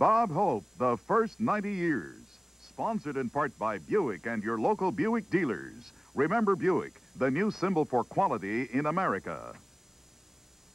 Bob Hope, the first 90 years. Sponsored in part by Buick and your local Buick dealers. Remember Buick, the new symbol for quality in America.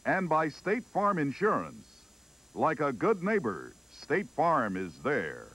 And by State Farm Insurance. Like a good neighbor, State Farm is there.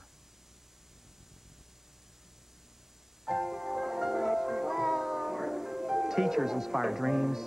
Teachers inspire dreams,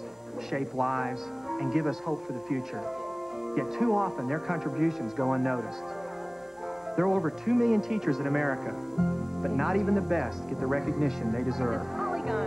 shape lives, and give us hope for the future. Yet too often, their contributions go unnoticed. There are over 2 million teachers in America, but not even the best get the recognition they deserve.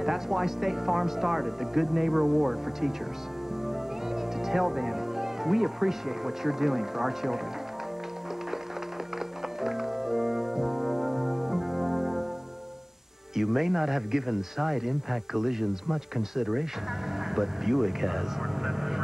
That's why State Farm started the Good Neighbor Award for teachers. To tell them, we appreciate what you're doing for our children. You may not have given side impact collisions much consideration, but Buick has.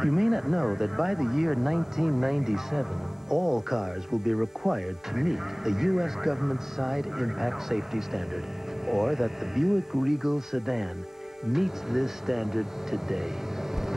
You may not know that by the year 1997, all cars will be required to meet the U.S. government side impact safety standard, or that the Buick Regal sedan meets this standard today,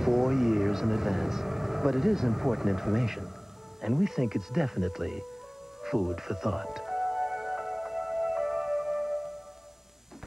four years in advance. But it is important information, and we think it's definitely food for thought.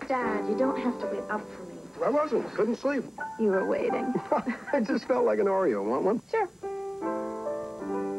Dad, you don't have to wait up for me. I wasn't. Couldn't sleep. You were waiting. I just felt like an Oreo. Want one? Sure.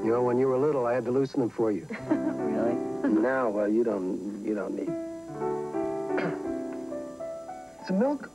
You know, when you were little, I had to loosen them for you. really? now, well, you don't, you don't need. Some milk?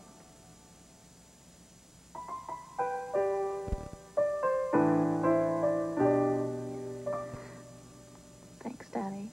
Thanks, Daddy.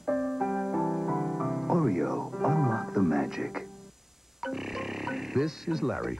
Oreo, unlock the magic. This is Larry.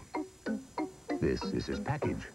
This is his package.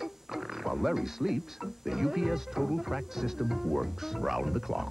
While Larry sleeps, the UPS Total Track system works round the clock.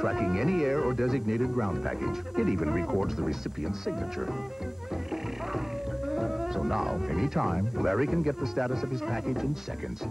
Tracking any air or designated ground package, it even records the recipient's signature. So now, anytime, Larry can get the status of his package in seconds.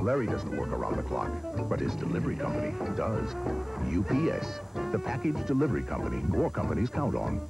Larry doesn't work around the clock, but his delivery company does. UPS, the package delivery company more companies count on.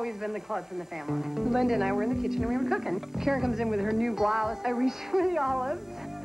I've always been the klutz in the family. Linda and I were in the kitchen and we were cooking. Karen comes in with her new blouse. I reached for the olives.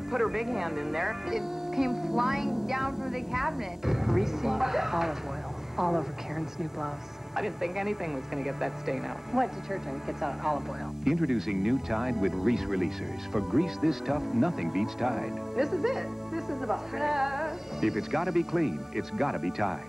Put her big hand in there. It came flying down from the cabinet. Greasy olive oil all over Karen's new blouse. I didn't think anything was going to get that stain out. Went to church and it gets out olive oil. Introducing new Tide with grease releasers. For grease this tough, nothing beats Tide. This is it. This is the boss. Uh, If it's got to be clean, it's got to be Tide.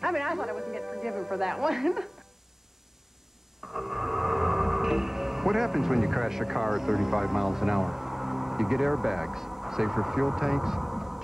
I mean, I thought I wasn't getting forgiven for that one. What happens when you crash a car at 35 miles an hour? You get airbags, safer fuel tanks,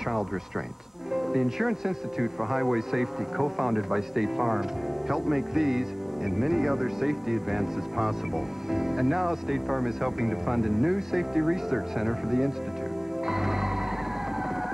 child restraints. The Insurance Institute for Highway Safety, co-founded by State Farm, helped make these and many other safety advances possible. And now State Farm is helping to fund a new safety research center for the Institute.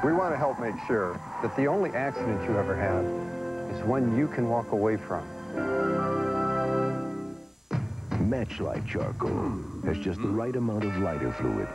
We want to help make sure that the only accident you ever have is one you can walk away from. Matchlight charcoal has just the right amount of lighter fluid.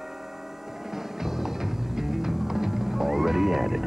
Already added.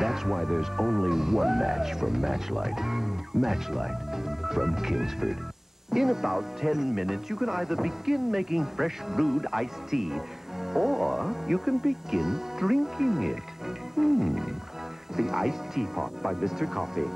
That's why there's only one match for Matchlight. Matchlight from Kingsford. In about 10 minutes, you can either begin making fresh brewed iced tea, or you can begin drinking it. Hmm. The iced teapot by Mr. Coffee.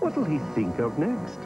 What'll he think of next?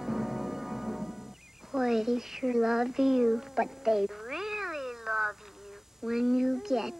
Boy, they sure love you, but they really love you when you get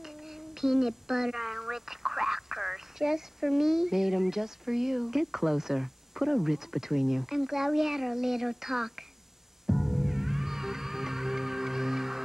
peanut butter and Ritz crackers. Just for me? Made 'em just for you. Get closer. Put a Ritz between you. I'm glad we had our little talk.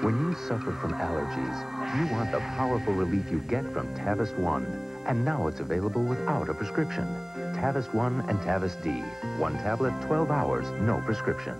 When you suffer from allergies, you want the powerful relief you get from Tavist One. And now it's available without a prescription. Tavist One and Tavist D. One tablet, 12 hours, no prescription.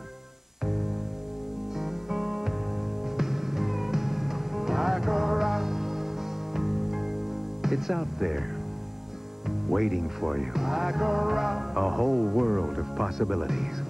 It's out there, waiting for you. A whole world of possibilities.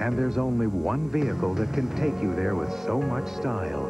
And there's only one vehicle that can take you there with so much style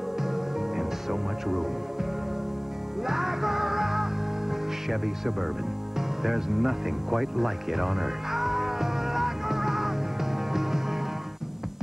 and so much room. Chevy Suburban. There's nothing quite like it on Earth.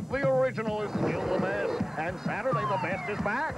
The original is still the best, and Saturday, the best is back.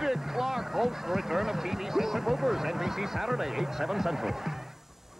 Dick Clark hosts the return of TV Censored Bloopers, NBC Saturday, 8, 7 Central.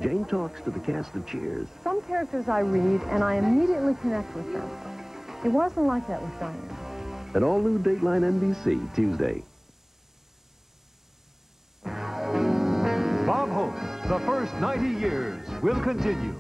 Jane talks to the cast of Cheers. Some characters I read, and I immediately connect with them. It wasn't like that with Diane. An all-new Dateline NBC, Tuesday. Bob Hope, the first 90 years will continue.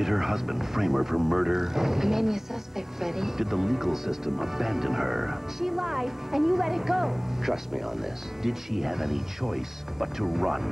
Did her husband frame her for murder? You made me a suspect, Freddie. Did the legal system abandon her? She lied, and you let it go. Trust me on this. Did she have any choice but to run?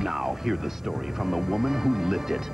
Now, hear the story from the woman who lived it.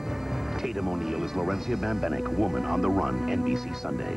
Tatum O'Neal is Lawrencia Bembenek, Woman on the Run, NBC Sunday.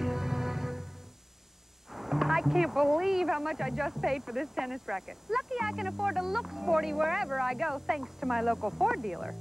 I can't believe how much I just paid for this tennis racket. Lucky I can afford to look sporty wherever I go, thanks to my local Ford dealer.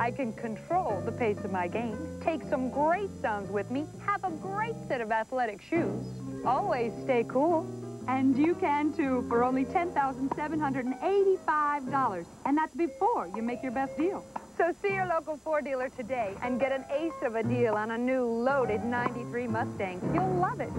I can control the pace of my game, take some great sounds with me, have a great set of athletic shoes, always stay cool. And you can too for only $10,785. And that's before you make your best deal. So see your local Ford dealer today and get an ace of a deal on a new loaded 93 Mustang. You'll love it.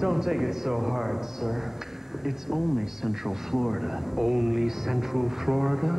Don't take it so hard, sir. It's only Central Florida. Only Central Florida?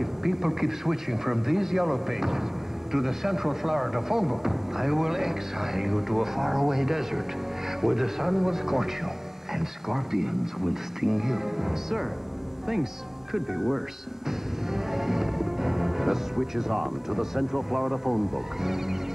If people keep switching from these yellow pages to the Central Florida phone book, I will exile you to a faraway desert where the sun will scorch you and scorpions will sting you. Sir, things could be worse. The switch is on to the Central Florida phone book.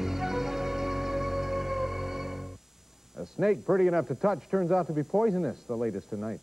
A snake pretty enough to touch turns out to be poisonous, the latest tonight.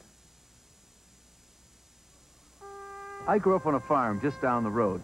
I grew up on a farm just down the road.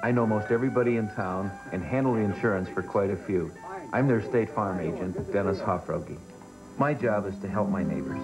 I know most everybody in town and handle the insurance for quite a few. I'm their State Farm agent, Dennis Hoffroge. My job is to help my neighbors,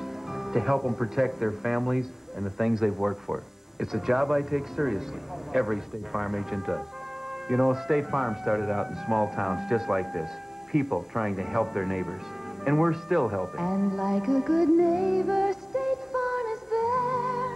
to help them protect their families and the things they've worked for. It's a job I take seriously. Every State Farm agent does. You know, State Farm started out in small towns just like this. People trying to help their neighbors. And we're still helping. And like a good neighbor, State Farm is there.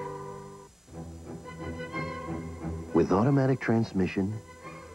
With automatic transmission,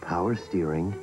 power steering,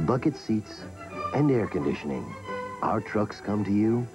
bucket seats, and air conditioning, our trucks come to you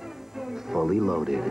fully loaded.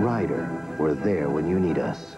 Ryder, we're there when you need us.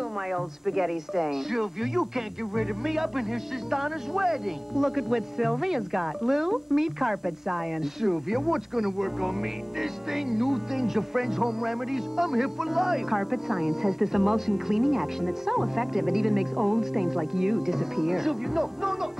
Start my old spaghetti stain. Sylvia, you can't get rid of me. I've been here since Donna's wedding. Look at what Sylvia's got. Lou, meet carpet science. Sylvia, what's gonna work on me? This thing, new things, your friend's home remedies? I'm here for life. Carpet Science has this emulsion cleaning action that's so effective it even makes old stains like you disappear. Sylvia, no, no, no.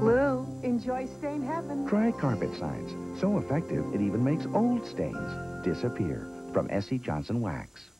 Lou, enjoy stain heaven. Try Carpet Science. So effective, it even makes old stains disappear. From S.C. Johnson Wax.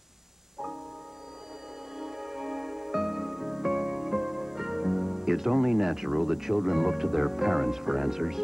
It's only natural that children look to their parents for answers.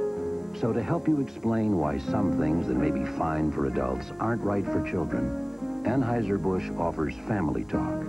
So to help you explain why some things that may be fine for adults aren't right for children, Anheuser-Busch offers Family Talk,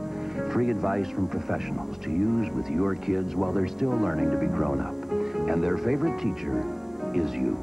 free advice from professionals to use with your kids while they're still learning to be grown up. And their favorite teacher is you.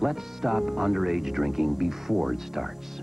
Let's stop underage drinking before it starts.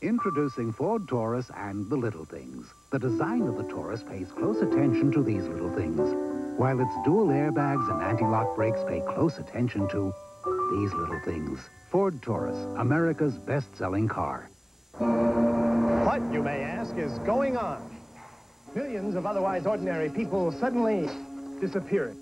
Introducing Ford Taurus and the little things. The design of the Taurus pays close attention to these little things, while its dual airbags and anti-lock brakes pay close attention to these little things. Ford Taurus, America's best-selling car. What, you may ask, is going on? Millions of otherwise ordinary people suddenly disappearing.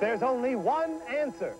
There's only one answer.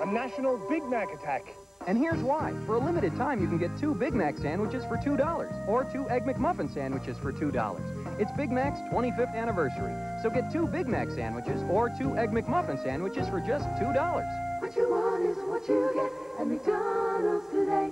A national Big Mac attack. And here's why. For a limited time, you can get two Big Mac sandwiches for $2, or two Egg McMuffin sandwiches for $2. It's Big Mac's 25th anniversary, so get two Big Mac sandwiches or two Egg McMuffin sandwiches for just $2. What you want is what you get at McDonald's today.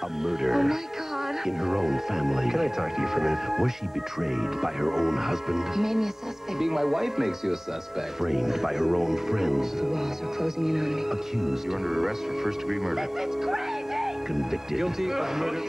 A murder. Oh, my God. In her own family. Can I talk to you for a minute? Was she betrayed by her own husband? You made me a suspect. Being my wife makes you a suspect. Framed by her own friends? The walls are closing in on me. Accused? You're under arrest for first-degree murder. It's crazy! Convicted? Guilty of murder.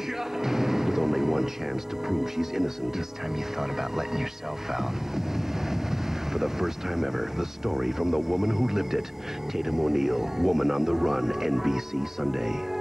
With only one chance to prove she's innocent. This time you thought about letting yourself out. For the first time ever, the story from the woman who lived it. Tatum O'Neal, Woman on the Run, NBC Sunday.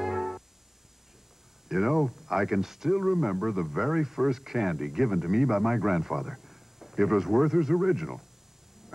You know, I can still remember the very first candy given to me by my grandfather. It was Werther's Original,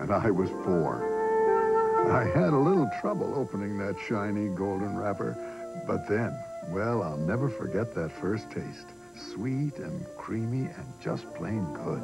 and I was four. I had a little trouble opening that shiny golden wrapper, but then, well, I'll never forget that first taste. Sweet and creamy and just plain good.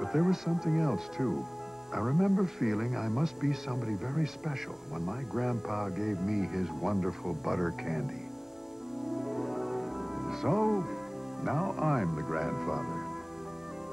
But there was something else, too. I remember feeling I must be somebody very special when my grandpa gave me his wonderful butter candy. So, now I'm the grandfather.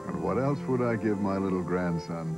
And what else would I give my little grandson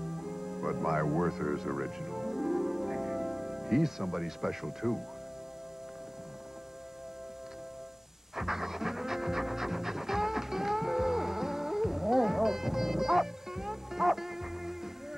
but my Werther's original? He's somebody special, too.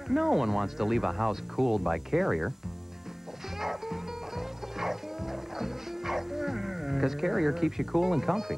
No one wants to leave a house cooled by Carrier. Because Carrier keeps you cool and comfy.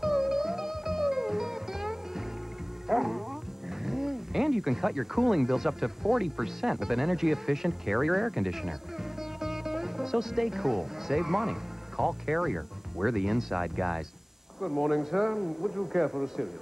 And you can cut your cooling bills up to 40% with an energy-efficient Carrier air conditioner. So stay cool, save money. Call Carrier. We're the inside guys. Good morning, sir. Would you care for a cereal?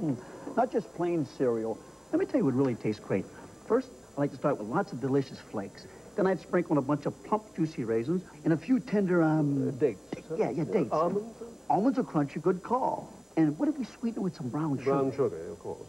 Mm, not just plain cereal. Let me tell you what really tastes great. First, I like to start with lots of delicious flakes. Then I'd sprinkle on a bunch of plump, juicy raisins and a few tender, um... Uh, dates. Yeah, yeah, dates. almonds? Almonds are crunchy, good call. And what if we sweeten it with some brown sugar? Brown sugar, of course.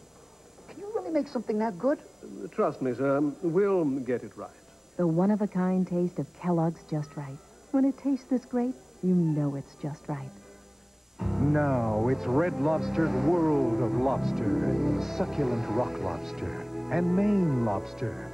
Can you really make something that good? Uh, trust me, sir. We'll get it right. The one-of-a-kind taste of Kellogg's Just Right. When it tastes this great, you know it's just right. Now it's Red Lobster's world of lobster. Succulent rock lobster and Maine lobster.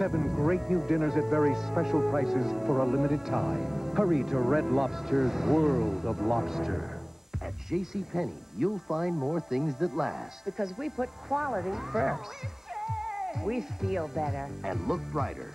Seven great new dinners at very special prices for a limited time. Hurry to Red Lobster's world of lobster. At J.C. Penney, you'll find more things that last. Because we put quality first. We feel better. And look brighter.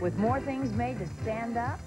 With more things made to stand up.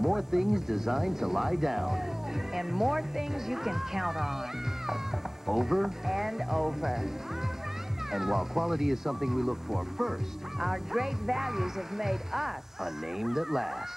More things designed to lie down. And more things you can count on. Over. And over. And while quality is something we look for first, our great values have made us a name that lasts.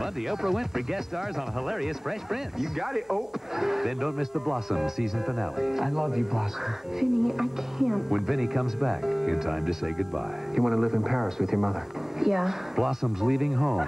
Monday, Oprah Winfrey guest stars on hilarious Fresh Prince. You got it, Oprah. Then don't miss the Blossom season finale. I love you, Blossom. Vinny, I can't. When Vinny comes back in time to say goodbye. You want to live in Paris with your mother? Yeah. Blossom's leaving home,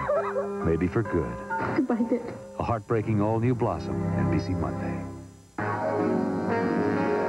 maybe for good. Goodbye, Dick. A heartbreaking all-new Blossom, NBC Monday.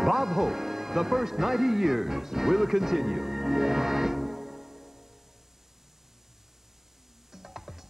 Bob Hope, the first 90 years will continue.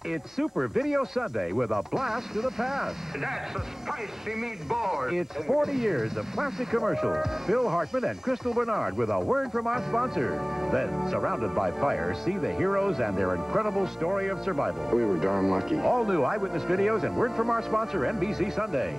It's Super Video Sunday with a blast to the past. That's a spicy meatball. It's 40 years of classic commercials. Phil Hartman and Crystal Bernard with a word from our sponsor. Then, surrounded by fire, see the heroes and their incredible story of survival. We were darn lucky. All new eyewitness videos and word from our sponsor, NBC Sunday.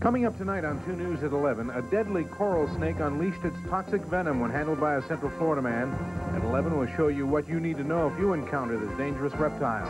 Coming up tonight on 2 News at 11, a deadly coral snake unleashed its toxic venom when handled by a Central Florida man. At 11, we'll show you what you need to know if you encounter this dangerous reptile.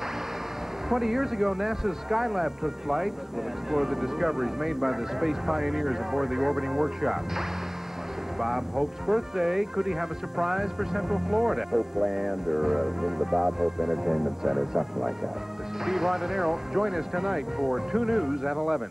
20 years ago, NASA's Skylab took flight. We'll explore the discoveries made by the space pioneers aboard the orbiting workshop. It's Bob Hope's birthday. Could he have a surprise for Central Florida? Hopeland or uh, the Bob Hope Entertainment Center, something like that. This is Steve Rondanero. Join us tonight for 2 News at 11.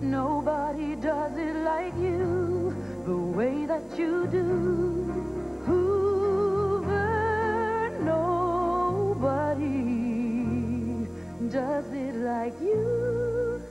Nobody does it like you, the way that you do. Hoover, nobody does it like you.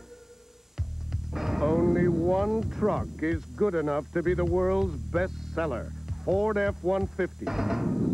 Only one truck is good enough to be the world's best seller. Ford F-150.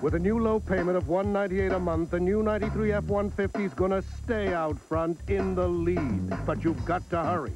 With a new low payment of 198 a month, the new 93 F-150 is going to stay out front in the lead. But you've got to hurry.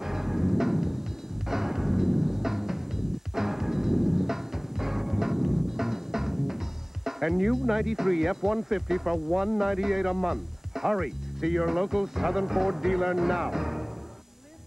A new 93 F-150 for 198 a month. Hurry. See your local Southern Ford dealer now.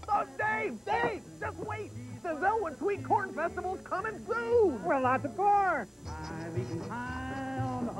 Oh, Dave, Dave, just wait. The Zellwood Sweet Corn Festival's coming soon. Well, lots of corn.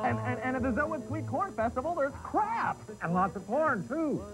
And, and, and at the Zellwood Sweet Corn Festival, there's crap. And lots of corn, too.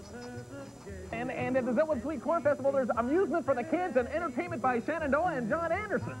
And, and at the Zellwood Sweet Corn Festival, there's amusement for the kids and entertainment by Shenandoah and John Anderson.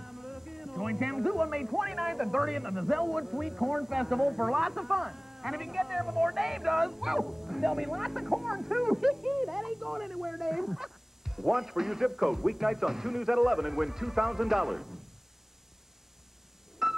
Join Tamzoo on May 29th and 30th at the Zellwood Sweet Corn Festival for lots of fun. And if you can get there before Dave does, whoa, there'll be lots of corn, too. that ain't going anywhere, Dave. Watch for your zip code weeknights on 2 News at 11 and win $2,000.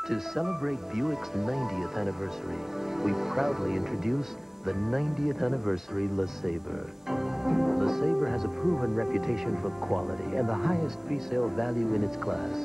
To celebrate Buick's 90th anniversary, we proudly introduce the 90th anniversary LeSabre. LeSabre has a proven reputation for quality and the highest pre-sale value in its class.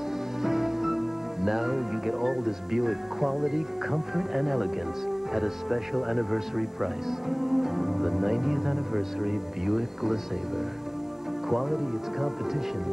Now you get all this Buick quality, comfort, and elegance at a special anniversary price. The 90th anniversary Buick LeSabre. Quality its competition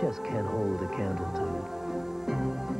just can't hold a candle to.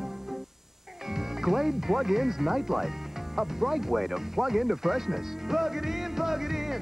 Glade Plug-in's Nightlight. A bright way to plug into freshness. Plug it in, plug it in.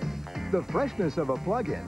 The freshness of a plug-in.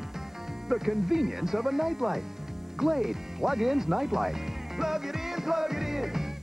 The convenience of a nightlight. Glade Plug-in's Nightlight. Plug it in, plug it in.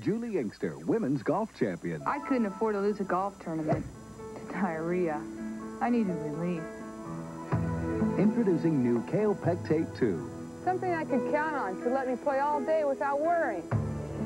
Juli Inkster, women's golf champion. I couldn't afford to lose a golf tournament to diarrhea. I needed relief. Introducing new Kaopectate 2. Something I could count on to let me play all day without worrying.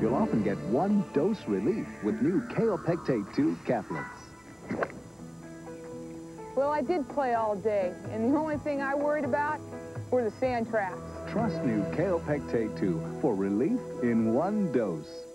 You'll often get one dose relief with new Kaopectate 2 caplets. Well, I did play all day, and the only thing I worried about were the sand traps. Trust new Kaopectate 2 for relief in one dose.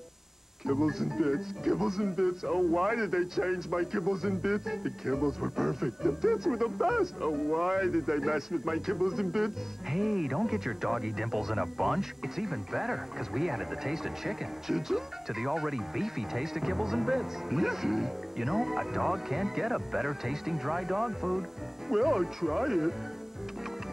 Kibbles and bits, kibbles and bits. Oh, why did they change my kibbles and bits? The kibbles were perfect. The bits were the best. Oh, why did they mess with my kibbles and bits? Hey, don't get your doggy dimples in a bunch. It's even better, because we added the taste of chicken. Chicken? To the already beefy taste of kibbles and bits. Beefy? You know, a dog can't get a better tasting dry dog food. Well, I'll try it.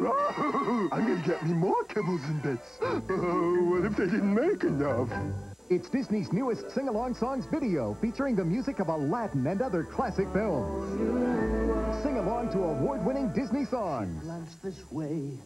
I'm gonna get me more kibbles and bits. Oh, what if they didn't make enough? It's Disney's newest sing-along songs video featuring the music of Aladdin and other classic films. Sing along to award-winning Disney songs. this way.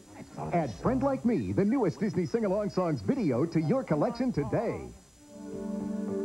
Add Friend Like Me, the newest Disney sing-along songs video to your collection today.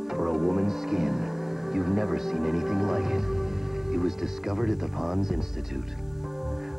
For a woman's skin, you've never seen anything like it. It was discovered at the Pond's Institute.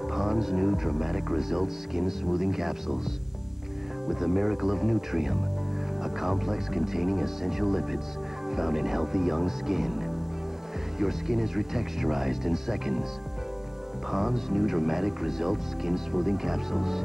Pond's new dramatic results skin smoothing capsules. With the miracle of Nutrium, a complex containing essential lipids found in healthy young skin. Your skin is retexturized in seconds. Pond's new dramatic results skin smoothing capsules.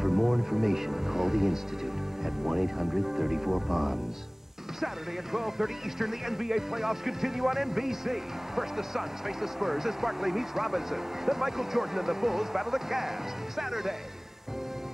For more information, call the Institute at 1-800-34-PONDS. Saturday at 12.30 Eastern, the NBA playoffs continue on NBC. First, the Suns face the Spurs as Barkley meets Robinson. Then Michael Jordan and the Bulls battle the Cavs. Saturday.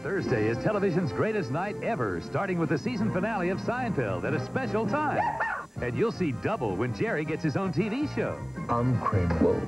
Thursday is television's greatest night ever, starting with the season finale of Seinfeld at a special time. And you'll see double when Jerry gets his own TV show. I'm Kramer.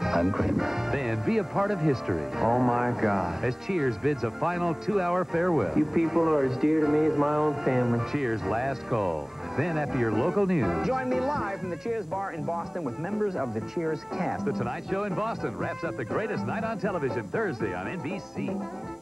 I'm Kramer. Then be a part of history. Oh, my God. As Cheers bids a final two-hour farewell. You people are as dear to me as my own family. Cheers' last call. Then after your local news. Join me live from the Cheers Bar in Boston with members of the Cheers cast. The Tonight Show in Boston wraps up the greatest night on television Thursday on NBC.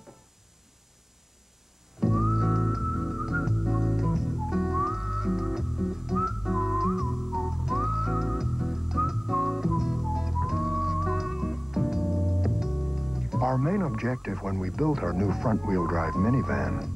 Our main objective when we built our new front-wheel drive minivan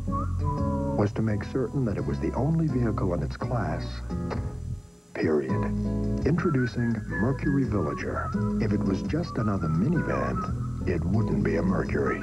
was to make certain that it was the only vehicle in its class, period. Introducing Mercury Villager. If it was just another minivan, it wouldn't be a Mercury.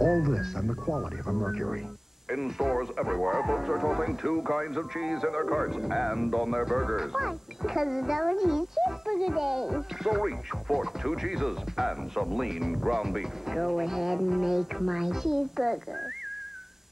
All this and the quality of a Mercury. In stores everywhere, folks are tossing two kinds of cheese in their carts and on their burgers. Why? Because it's double cheese cheeseburger day. So reach for two cheeses and some lean ground beef. Go ahead and make my cheeseburger.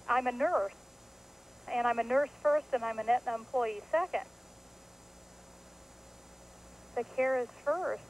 I'm a nurse, and I'm a nurse first, and I'm an Aetna employee second. The care is first.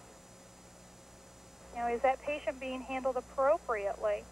You know, is that patient being handled appropriately?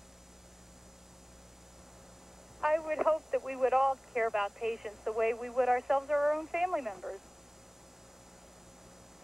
I would hope that we would all care about patients the way we would ourselves or our own family members.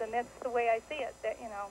And that's the way I see it, that, you know,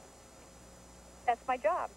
that's my job.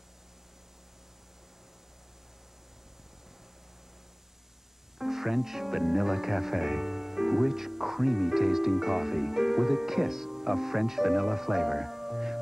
French Vanilla Cafe. Rich, creamy tasting coffee with a kiss of French vanilla flavor.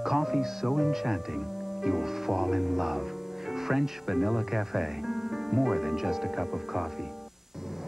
Coffee so enchanting, you'll fall in love. French Vanilla Cafe. More than just a cup of coffee.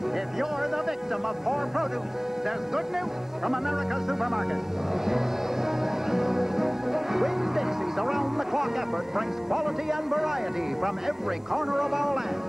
If you're the victim of poor produce, there's good news from America's supermarket. Winn-Dixie's around-the-clock effort brings quality and variety from every corner of our land.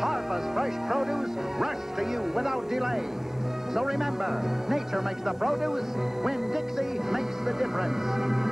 Harvest fresh produce rushed to you without delay. So remember, nature makes the produce, Winn-Dixie makes the difference.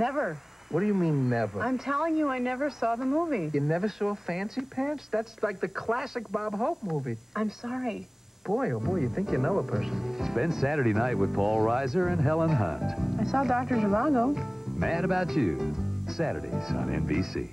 Never. What do you mean never? I'm telling you, I never saw the movie. You never saw Fancy Pants? That's like the classic Bob Hope movie. I'm sorry. Boy, oh boy, you think you know a person. Spend Saturday night with Paul Reiser and Helen Hunt. I saw Dr. Zhivago. Mad About You. Saturdays on NBC.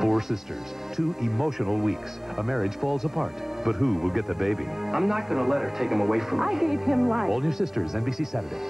Four sisters, two emotional weeks. A marriage falls apart. But who will get the baby? I'm not going to let her take him away from me. I gave him life. All New Sisters, NBC Saturday.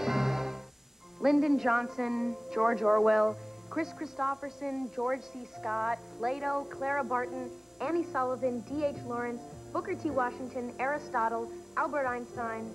Lyndon Johnson, George Orwell, Kris Kristofferson, George C. Scott, Plato, Clara Barton, Annie Sullivan, D.H. Lawrence, Booker T. Washington, Aristotle, Albert Einstein,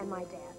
and my dad.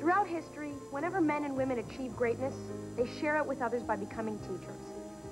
Throughout history, whenever men and women achieve greatness, they share it with others by becoming teachers.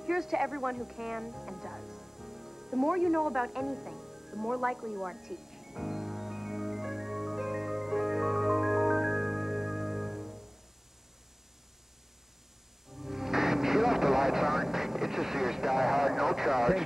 Here's to everyone who can and does. The more you know about anything, the more likely you are to teach.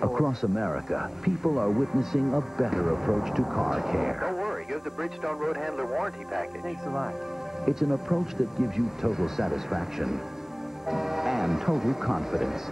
Across America, people are witnessing a better approach to car care. Don't worry, use the Bridgestone Road Handler warranty package. Thanks a lot. It's an approach that gives you total satisfaction and total confidence.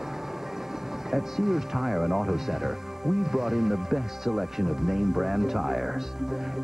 At Sears Tire and Auto Center, we've brought in the best selection of name brand tires.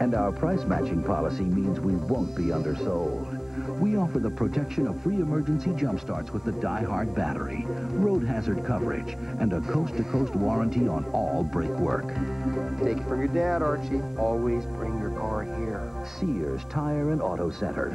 And our price matching policy means we won't be undersold. We offer the protection of free emergency jump starts with the Die Hard battery, road hazard coverage, and a coast-to-coast warranty on all brake work. Take it from your dad, Archie. Always bring your car here. Sears Tire and Auto Center.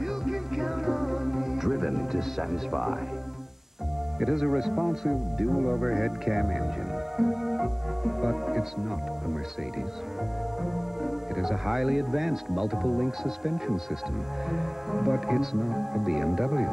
Driven to satisfy. It is a responsive dual overhead cam engine, but it's not a Mercedes. It is a highly advanced multiple link suspension system, but it's not a BMW.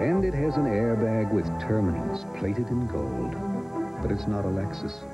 And it has an airbag with terminals plated in gold, but it's not a Lexus.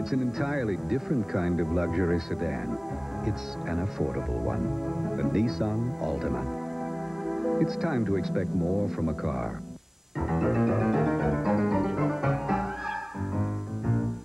It's an entirely different kind of luxury sedan. It's an affordable one, the Nissan Altima. It's time to expect more from a car.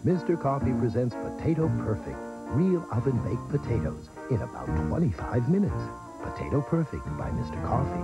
Mr. Coffee presents Potato Perfect, real oven-baked potatoes in about 25 minutes. Potato Perfect by Mr. Coffee.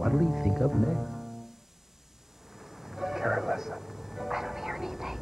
What'll he think of next? Carrie, listen. I don't hear anything.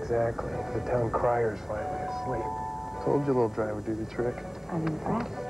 Exactly. The town crier's finally asleep. Told you little driver do the trick. I'm impressed.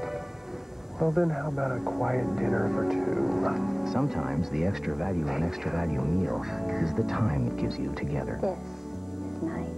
Well, then how about a quiet dinner for two? Sometimes the extra value in extra value meal is the time it gives you together. This is nice.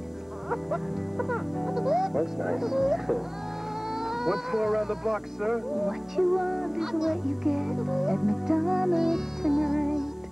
What's nice? What's for around the block, sir? What you want is what you get at McDonald's tonight.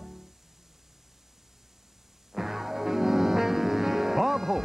Bob Hope,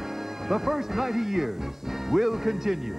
the first 90 years will continue.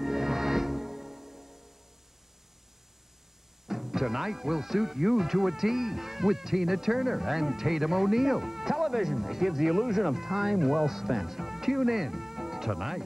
Tonight will suit you to a T with Tina Turner and Tatum O'Neal. Television that gives the illusion of time well spent. Tune in tonight.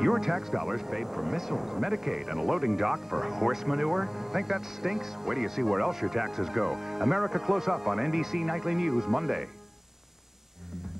Your tax dollars paid for missiles, Medicaid, and a loading dock for horse manure? Think that stinks? Wait till you see where else your taxes go. America Close Up on NBC Nightly News Monday.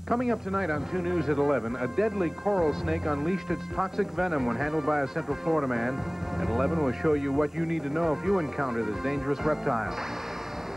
Coming up tonight on 2 News at 11, a deadly coral snake unleashed its toxic venom when handled by a Central Florida man. At 11, we'll show you what you need to know if you encounter this dangerous reptile.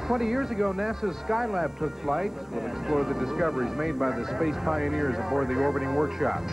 20 years ago, NASA's Skylab took flight. We'll explore the discoveries made by the space pioneers aboard the orbiting workshop.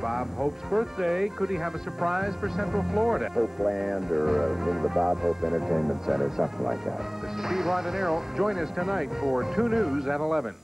Bob Hope's birthday. Could he have a surprise for Central Florida? Hopeland or uh, the Bob Hope Entertainment Center, something like that. This is Steve Rodinero. Join us tonight for 2 News at 11.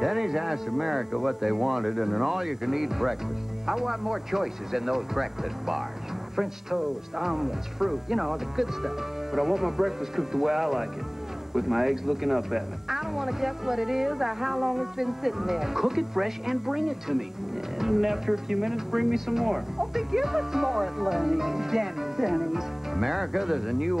Denny's asked America what they wanted in an all-you-can-eat breakfast. I want more choices in those breakfast bars. French toast, omelets, fruit, you know, the good stuff. But I want my breakfast cooked the way I like it, with my eggs looking up at me. I don't want to guess what it is or how long it's been sitting there. Cook it fresh and bring it to me. And after a few minutes, bring me some more. Oh, then give us more at Lenny's. Denny's. Denny's. America, there's a new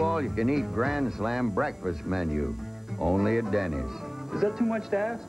all-you-can-eat Grand Slam breakfast menu. Only at Denny's. Is that too much to ask?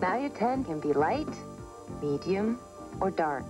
Now your 10 can be light medium, or dark,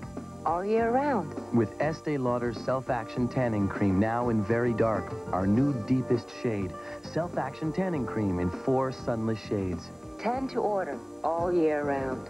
all year round. With Estee Lauder's Self-Action Tanning Cream now in very dark, our new deepest shade. Self-Action Tanning Cream in four sunless shades. 10 to order, all year round.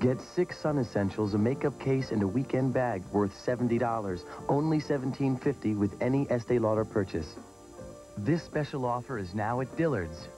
Get six sun essentials, a makeup case, and a weekend bag worth $70. Only $17.50 with any Estee Lauder purchase. This special offer is now at Dillard's.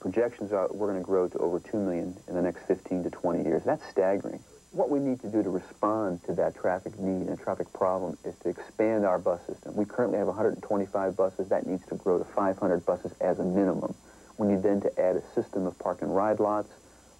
Projections are we're going to grow to over 2 million in the next 15 to 20 years. That's staggering. What we need to do to respond to that traffic need and traffic problem is to expand our bus system. We currently have 125 buses. That needs to grow to 500 buses as a minimum. We need then to add a system of park and ride lots,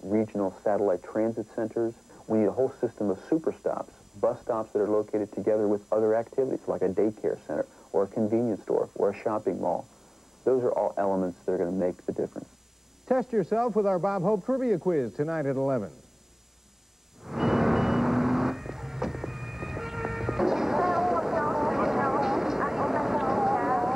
regional satellite transit centers. We need a whole system of super stops, bus stops that are located together with other activities like a daycare center or a convenience store or a shopping mall. Those are all elements that are going to make the difference. Test yourself with our Bob Hope Trivia Quiz tonight at 11.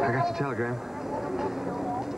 I got your telegram.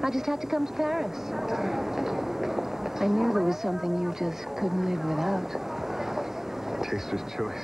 I just had to come to Paris. I knew there was something you just couldn't live without. Taster's choice.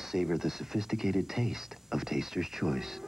Savor the sophisticated taste of Taster's Choice.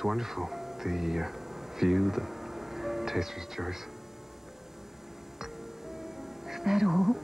It's wonderful. The uh, view, the taster's choice. Is that all?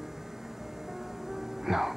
No.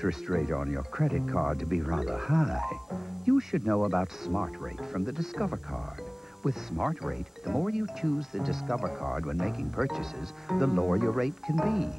Interest rate on your credit card to be rather high, you should know about Smart Rate from the Discover card. With Smart Rate, the more you choose the Discover card when making purchases, the lower your rate can be.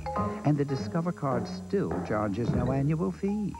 And the Discover card still charges no annual fee.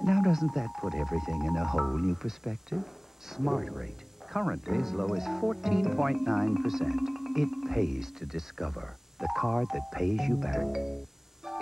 Now, doesn't that put everything in a whole new perspective? Smart Rate, currently as low as 14.9%. It pays to Discover, the card that pays you back.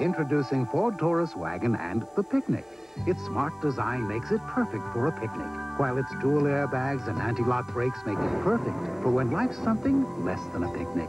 Introducing Ford Taurus Wagon and the Picnic. Its smart design makes it perfect for a picnic, while its dual airbags and anti-lock brakes make it perfect for when life's something less than a picnic.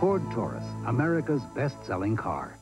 Ford Taurus, America's best-selling car.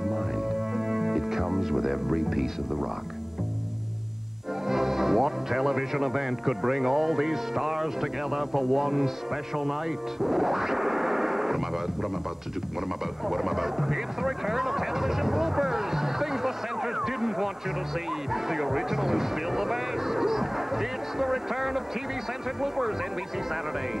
Television could bring all these stars together for one special night? What am I about? What am I about to do? What am I about? What am I about? It's the return of television bloopers. Things the centers didn't want you to see. The original is still the best. It's the return of TV censored bloopers, NBC Saturday.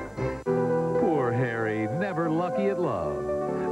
Poor Harry, never lucky at love.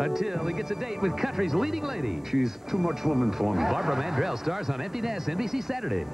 Until he gets a date with country's leading lady. She's too much woman for me. Barbara Mandrell stars on Empty Nest, NBC Saturday.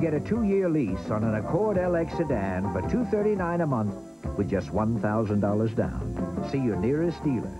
Get a two-year lease on an Accord LX sedan for 239 a month with just $1,000 down. See your nearest dealer.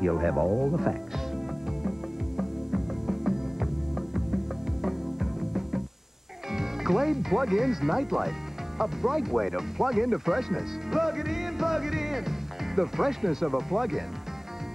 He'll have all the facts. Glade Plug-ins Nightlight. A bright way to plug into freshness. Plug it in, plug it in. The freshness of a plug-in.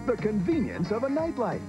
The convenience of a nightlight.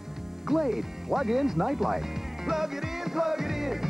Glade Plug-ins Nightlight. Plug it in, plug it in.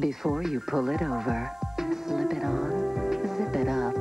Before you pull it over, slip it on, zip it up,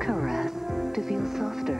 caress to feel softer.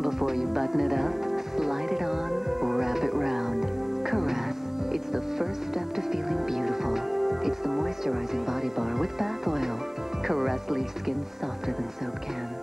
Before you button it up, slide it on, wrap it round. Caress, it's the first step to feeling beautiful. It's the moisturizing body bar with bath oil. Caress leaves skin softer than soap can.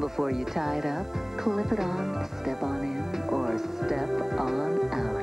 Before you tie it up, clip it on, step on in, or step on out.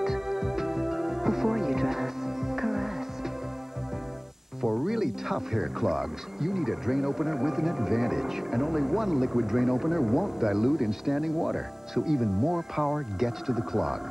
Tough hair clogs, you need a drain opener with an advantage. And only one liquid drain opener won't dilute in standing water, so even more power gets to the clog.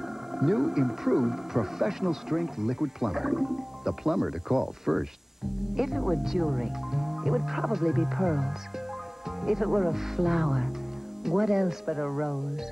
New, improved, professional strength Liquid-Plumr. The plumber to call first. If it were jewelry, it would probably be pearls. If it were a flower, what else but a rose?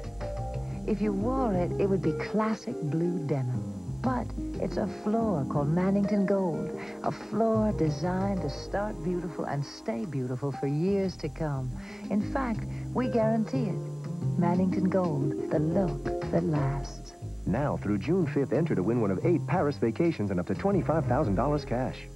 If you wore it, it would be classic blue denim. But it's a floor called Mannington Gold, a floor designed to start beautiful and stay beautiful for years to come. In fact, we guarantee it. Mannington Gold, the look that lasts. Now, through June 5th, enter to win one of eight Paris vacations and up to $25,000 cash.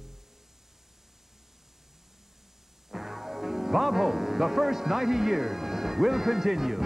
Bob Hope, the first 90 years, will continue.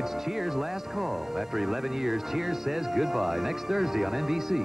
It's Cheers' last call. After 11 years, Cheers says goodbye next Thursday on NBC.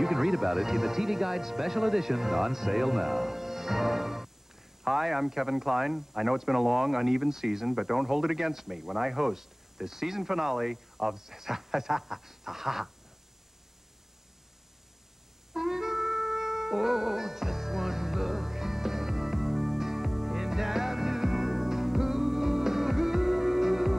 You can read about it in the TV Guide Special Edition on sale now. Hi, I'm Kevin Kline. I know it's been a long, uneven season, but don't hold it against me when I host the season finale of... Oh, just one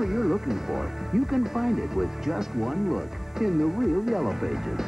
Whatever you're looking for, you can find it with just one look in the real Yellow Pages.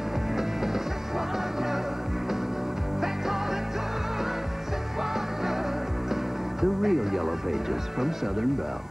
The real Yellow Pages from Southern Bell.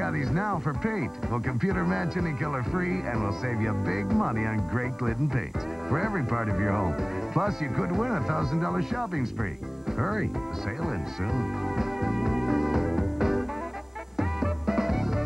To Scotty's now for paint. We'll computer match any color free, and we'll save you big money on great Glidden paints for every part of your home. Plus, you could win a $1,000 shopping spree. Hurry, the sale ends soon.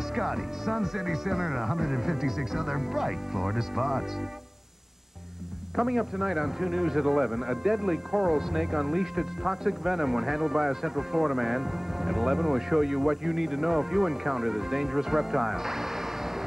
Scotty, Sun City Center, and 156 other bright Florida spots. Coming up tonight on 2 News at 11, a deadly coral snake unleashed its toxic venom when handled by a Central Florida man. At 11, we'll show you what you need to know if you encounter this dangerous reptile.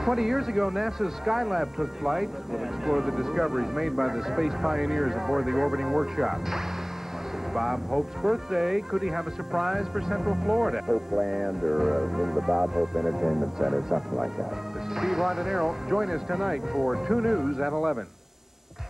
20 years ago, NASA's Skylab took flight. We'll explore the discoveries made by the space pioneers aboard the orbiting workshop. It's Bob Hope's birthday. Could he have a surprise for Central Florida? Hope Land or uh, the Bob Hope Entertainment Center, something like that. This is Steve Rondinaro. Join us tonight for 2 News at 11.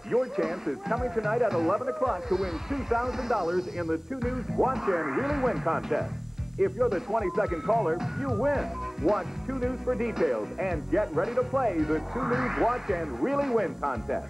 Your chance is coming tonight at 11 o'clock to win $2,000 in the 2 News Watch and Really Win contest. If you're the 22nd caller, you win. Watch 2 News for details and get ready to play the 2 News Watch and Really Win contest.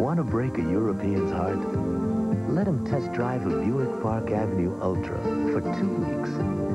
Want to break a European's heart? Let him test drive a Buick Park Avenue Ultra for two weeks,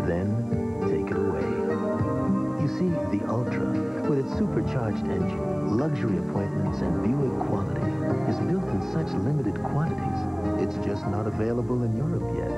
then take it away. You see, the Ultra, with its supercharged engine, luxury appointments, and Buick quality, is built in such limited quantities, it's just not available in Europe yet.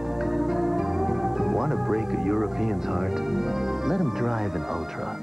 Want to break a European's heart? Let him drive an Ultra,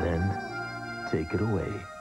then take it away.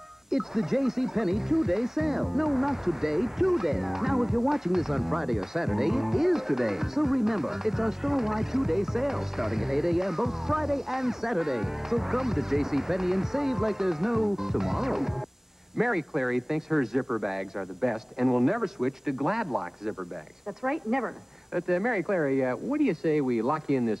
It's the J.C. Penney two-day sale. No, not today, today. Now, if you're watching this on Friday or Saturday, it is today. So remember, it's our store-wide two-day sale, starting at 8 a.m. both Friday and Saturday. So come to J.C. Penney and save like there's no tomorrow. Mary Clary thinks her zipper bags are the best and will never switch to Glad-Lock zipper bags. That's right, never. But, uh, Mary Clary, uh, what do you say we lock you in this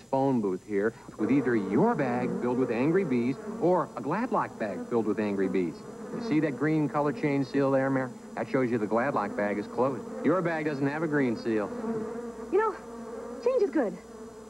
phone booth here with either your bag filled with angry bees or a Glad-Lock bag filled with angry bees? You see that green color change seal there, Mary? That shows you the Glad-Lock bag is closed. Your bag doesn't have a green seal. You know, change is good.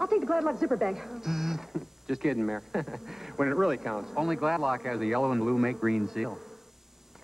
I'll take the Glad-Lock zipper bag. Just kidding, Mary. when it really counts, only Glad-Lock has the yellow and blue make green seal.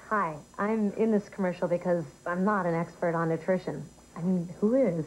Hi, I'm in this commercial because I'm not an expert on nutrition. I mean, who is?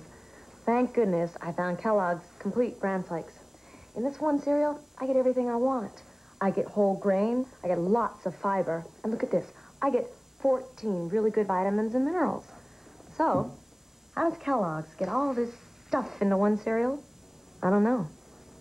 Thank goodness I found Kellogg's Complete Bran Flakes. In this one cereal, I get everything I want. I get whole grain, I get lots of fiber, and look at this, I get 14 really good vitamins and minerals. So, how does Kellogg's get all this stuff into one cereal? I don't know.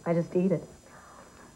I just eat it.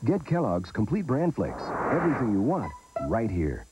Get Kellogg's Complete Bran Flakes. Everything you want, right here.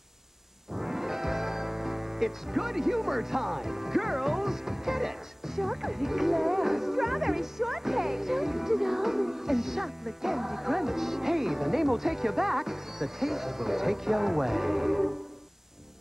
It's good humor time. Girls, get it. Chocolate eclair, strawberry shortcake, toasted almonds, and chocolate candy crunch. Hey, the name will take you back. The taste will take you away.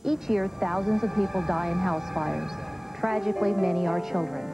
Each year, thousands of people die in house fires. Tragically, many are children.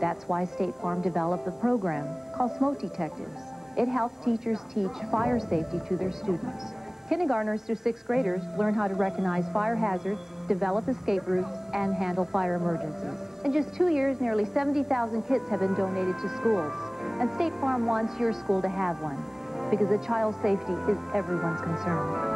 That's why State Farm developed a program called Smoke Detectives. It helps teachers teach fire safety to their students. Kindergartners through sixth graders learn how to recognize fire hazards, develop escape routes, and handle fire emergencies. In just two years, nearly 70,000 kits have been donated to schools. And State Farm wants your school to have one, because a child's safety is everyone's concern.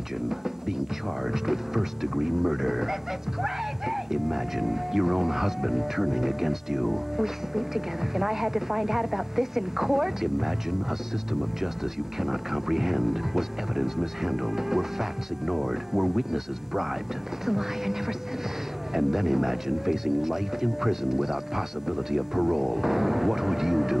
Imagine being charged with first-degree murder. This is crazy! Imagine your own husband turning against you. We sleep together, and I had to find out about this in court. Imagine a system of justice you cannot comprehend. Was evidence mishandled? Were facts ignored? Were witnesses bribed? That's a lie. I never said that. And then imagine facing life in prison without possibility of parole. What would you do?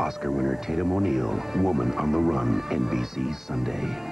Oscar winner Tatum O'Neal, Woman on the Run, NBC Sunday.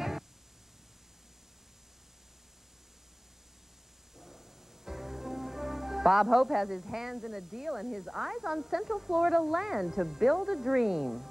Bob Hope has his hands in a deal and his eyes on Central Florida land to build a dream.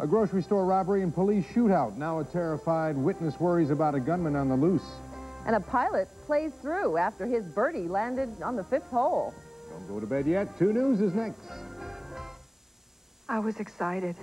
A grocery store robbery and police shootout. Now a terrified witness worries about a gunman on the loose. And a pilot plays through after his birdie landed on the fifth hole. Don't go to bed yet. Two News is next. I was excited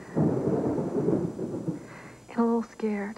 and a little scared.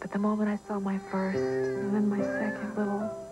But the moment I saw my first and then my second little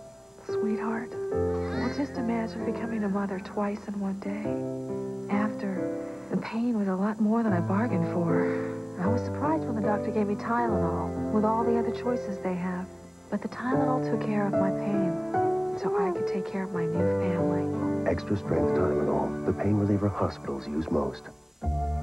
sweetheart, well, just imagine becoming a mother twice in one day. After, the pain was a lot more than I bargained for. I was surprised when the doctor gave me Tylenol with all the other choices they have. But the Tylenol took care of my pain so I could take care of my new family. Extra strength Tylenol, the pain reliever hospitals use most.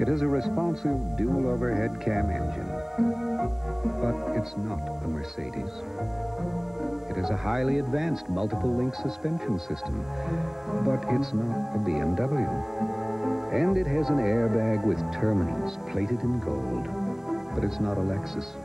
It is a responsive dual overhead cam engine, but it's not a Mercedes. It is a highly advanced multiple link suspension system, but it's not a BMW. And it has an airbag with terminals plated in gold, but it's not a Lexus.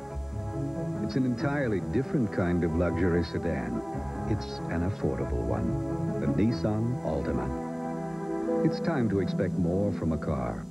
It's an entirely different kind of luxury sedan. It's an affordable one, the Nissan Altima. It's time to expect more from a car.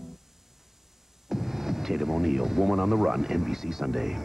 Tatum O'Neal, Woman on the Run, NBC Sunday.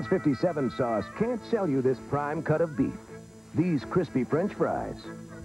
Heinz 57 sauce can't sell you this prime cut of beef, these crispy french fries,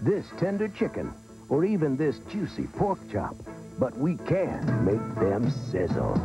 this tender chicken, or even this juicy pork chop. But we can make them sizzle.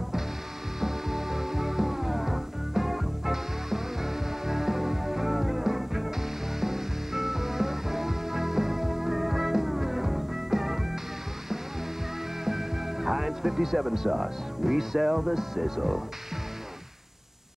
Heinz 57 sauce. We sell the sizzle.